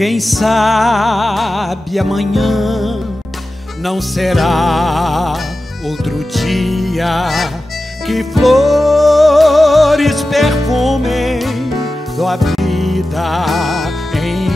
Quem sabe amanhã não será outro dia que flores perfumem a vida, enfim,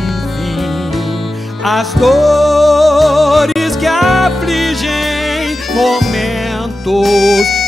as dores que afligem momentos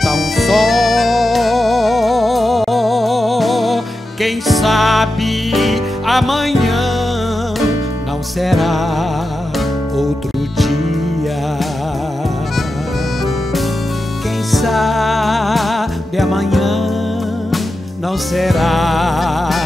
tão só. Quem sabe amanhã será outro dia. Quem sabe amanhã não será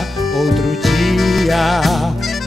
dia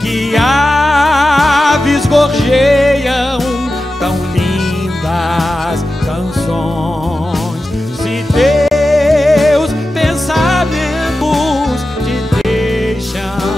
que aves gorjeiam tão lindas canções. Se Deus pensamentos te deixam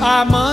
amanhã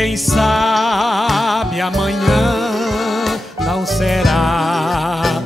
Quem sabe amanhã não será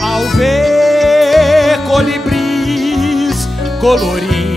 ao ver colibris colorindo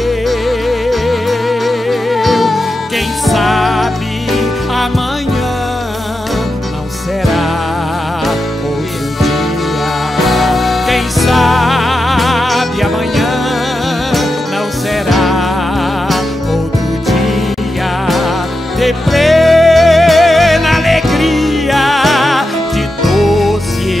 de plena alegria, de doce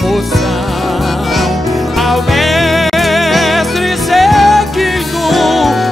emoção. Ao mestre seguindo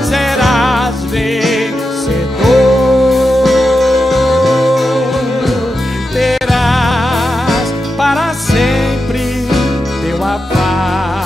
serás vencedor. Terás para sempre teu paz.